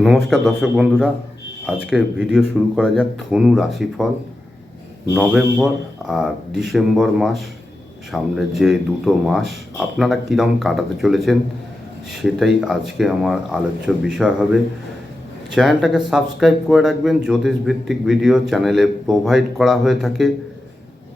নমস্কার দর্শক বন্ধুরা, আজকে ভিডিও শুরু করা যাক ধনু রাশিফল, নভেম্বর আর ডিসেম্বর মাস, সামনের যে দুটো মাস, আপনারা কীরকম কাটাতে চলেছেন সেটাই আজকে আমার আলোচ্য বিষয় হবে। চ্যানেলটাকে সাবস্ক্রাইব করে রাখবেন জ্যোতিষ ভিত্তিক ভিডিও চ্যানেলে প্রোভাইড করা হয়ে থাকে।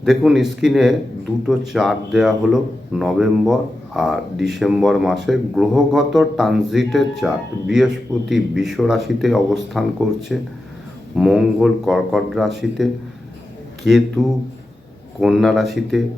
দেখুন স্ক্রিনে দুটো চার্ট দেওয়া হলো, নভেম্বর আর ডিসেম্বর মাসে গ্রহগত ট্রানজিটের চার্ট বৃহস্পতি বিষ রাশিতে অবস্থান করছে, মঙ্গল কর্কট রাশিতে, কেতু কন্যা রাশিতে,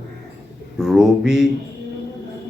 রবি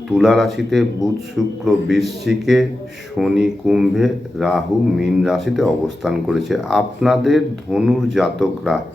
তুলা রাশিতে, বুধ শুক্র বৃশ্চিকে, শনি কুম্ভে, রাহু মীন রাশিতে অবস্থান করেছে। আপনাদের ধনুর জাতকরা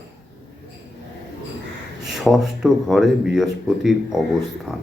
ষষ্ঠ ঘরে বৃহস্পতির অবস্থান।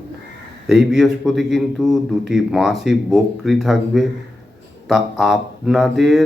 এই বৃহস্পতি কিন্তু দুটি মাসই বক্রি থাকবে। তা আপনাদের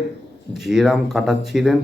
যেরাম কাটাচ্ছিলেন,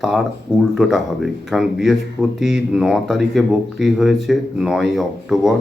তার উল্টোটা হবে। কারণ বৃহস্পতি ন তারিখে বক্রি হয়েছে নয় অক্টোবর।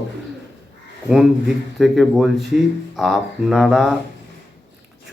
কোন দিক থেকে বলছি, আপনারা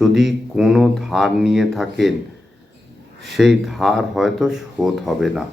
যদি কোনো ধার নিয়ে থাকেন, সেই ধার হয়তো শোধ হবে না।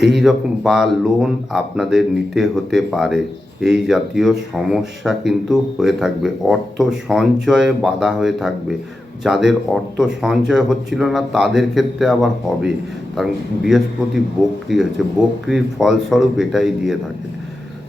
এই রকম বা লোন আপনাদের নিতে হতে পারে। এই জাতীয় সমস্যা কিন্তু হয়ে থাকবে। অর্থ সঞ্চয়ে বাধা হয়ে থাকবে। যাদের অর্থ সঞ্চয় হচ্ছিল না, তাদের ক্ষেত্রে আবার হবে। কারণ বৃহস্পতি বক্রি হয়েছে। বক্রির ফলস্বরূপ এটাই দিয়ে থাকে।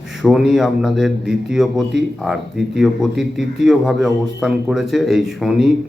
শনি আপনাদের দ্বিতীয় পতি আর তৃতীয় পতি তৃতীয়ভাবে অবস্থান করেছে এই শনি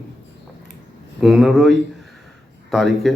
পনেরোই তারিখে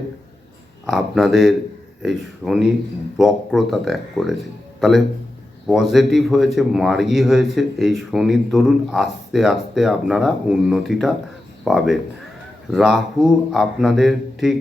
আপনাদের এই শনি বক্রতা ত্যাগ করেছে। তাহলে পজিটিভ হয়েছে, মার্গি হয়েছে, এই শনির দরুন আস্তে আস্তে আপনারা উন্নতিটা পাবেন। রাহু আপনাদের ঠিক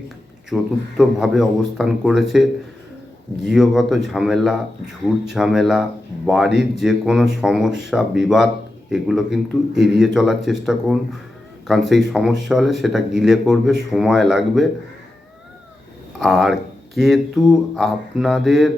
চতুর্থভাবে অবস্থান করেছে। গৃহগত ঝামেলা, ঝুট ঝামেলা, বাড়ির যে কোনো সমস্যা, বিবাদ, এগুলো কিন্তু এড়িয়ে চলার চেষ্টা করুন। কারণ সেই সমস্যা হলে সেটা গিলে করবে, সময় লাগবে। আর কেতু আপনাদের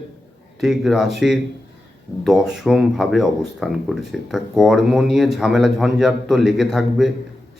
ঠিক রাশির দশমভাবে অবস্থান করেছে। তা কর্ম নিয়ে ঝামেলা ঝঞ্ঝাট তো লেগে থাকবে,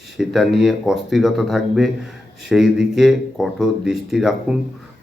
সেটা নিয়ে অস্থিরতা থাকবে, সেই দিকে কঠোর দৃষ্টি রাখুন,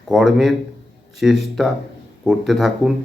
কর্মের চেষ্টা করতে থাকুন।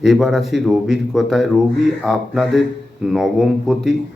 এবার আসি রবির কথায়। রবি আপনাদের নবমপতি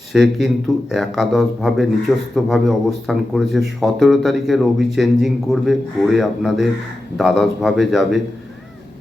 সে কিন্তু একাদশভাবে নিচস্থভাবে অবস্থান করেছে। সতেরো তারিখে রবি চেঞ্জিং করবে, করে আপনাদের দ্বাদশভাবে যাবে।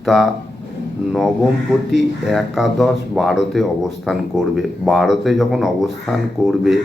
তা নবমপতি একাদশ বারোতে অবস্থান করবে। বারোতে যখন অবস্থান করবে,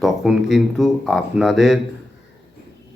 তখন কিন্তু আপনাদের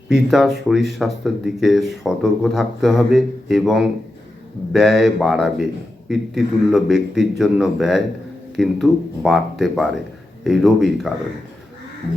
পিতার শরীর স্বাস্থ্যের দিকে সতর্ক থাকতে হবে এবং ব্যয় বাড়াবে। পিতৃতুল্য ব্যক্তির জন্য ব্যয় কিন্তু বাড়তে পারে। এই রবির কারণে।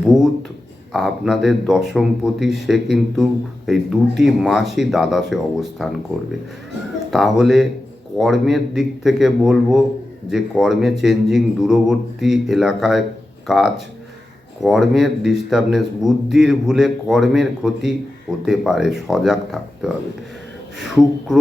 বুধ আপনাদের দশমপতি, সে কিন্তু এই দুটি মাসই দ্বাদশে অবস্থান করবে। তাহলে কর্মের দিক থেকে বলব যে কর্মে চেঞ্জিং দূরবর্তী এলাকায় কাজ, কর্মের ডিস্টার্বনেস বুদ্ধির ভুলে কর্মের ক্ষতি হতে পারে, সজাগ থাকতে হবে। শুক্র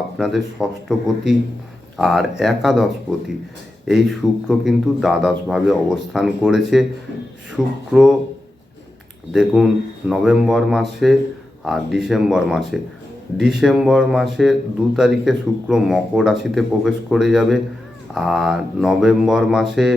আপনাদের ষষ্ঠপতি আর একাদশপতি। এই শুক্র কিন্তু দ্বাদশভাবে অবস্থান করেছে। শুক্র, দেখুন, নভেম্বর মাসে আর ডিসেম্বর মাসে। ডিসেম্বর মাসে দু তারিখে শুক্র মকর রাশিতে প্রবেশ করে যাবে আর নভেম্বর মাসে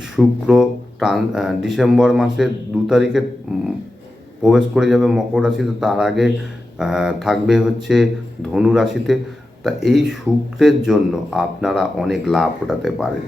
শুক্র ট্রান ডিসেম্বর মাসে দু তারিখে প্রবেশ করে যাবে মকর রাশিতে তার আগে থাকবে হচ্ছে ধনু রাশিতে। তা এই শুক্রের জন্য আপনারা অনেক লাভ ওঠাতে পারেন।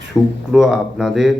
শুক্র আপনাদের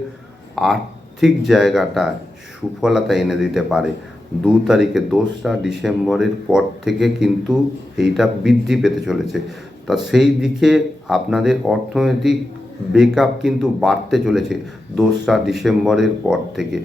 আর্থিক জায়গাটা সুফলতা এনে দিতে পারে। দু তারিখে দোসরা ডিসেম্বরের পর থেকে কিন্তু এইটা বৃদ্ধি পেতে চলেছে। তা সেই দিকে আপনাদের অর্থনৈতিক বেকআপ কিন্তু বাড়তে চলেছে দোসরা ডিসেম্বরের পর থেকে।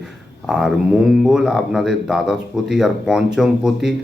আর মঙ্গল আপনাদের দ্বাদশপতি আর পঞ্চমপতি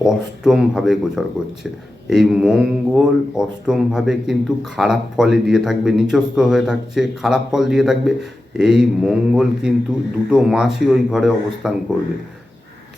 অষ্টমভাবে গোচর করছে। এই মঙ্গল অষ্টমভাবে কিন্তু খারাপ ফলই দিয়ে থাকবে, নিচস্থ হয়ে থাকছে, খারাপ ফল দিয়ে থাকবে। এই মঙ্গল কিন্তু দুটো মাসই ওই ঘরে অবস্থান করবে।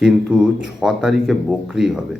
কিন্তু ছ তারিখে বকরি হবে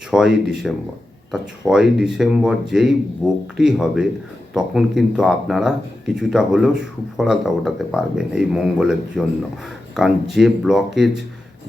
ছয়ই ডিসেম্বর। তা ছয়ই ডিসেম্বর যেই বকরি হবে, তখন কিন্তু আপনারা কিছুটা হলেও সুফলতা ওঠাতে পারবেন এই মঙ্গলের জন্য। কারণ যে ব্লকেজ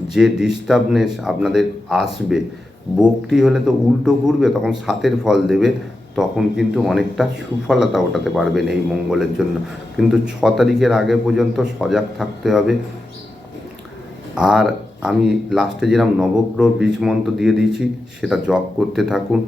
যে ডিস্টার্বনেস আপনাদের আসবে বকটি হলে তো উল্টো ঘুরবে, তখন সাতের ফল দেবে, তখন কিন্তু অনেকটা সুফলতা ওঠাতে পারবেন এই মঙ্গলের জন্য। কিন্তু ছ তারিখের আগে পর্যন্ত সজাগ থাকতে হবে। আর আমি লাস্টে যেরকম নবগ্রহ বীজ মন্ত্র দিয়ে দিয়েছি, সেটা জপ করতে থাকুন।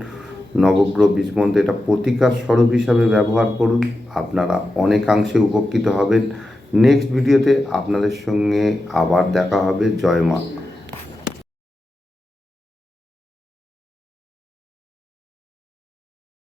নবগ্রহ বীজ মন্ত্র এটা প্রতিকার স্বরূপ হিসাবে ব্যবহার করুন। আপনারা অনেকাংশে উপকৃত হবেন। নেক্সট ভিডিওতে আপনাদের সঙ্গে আবার দেখা হবে। জয় মা।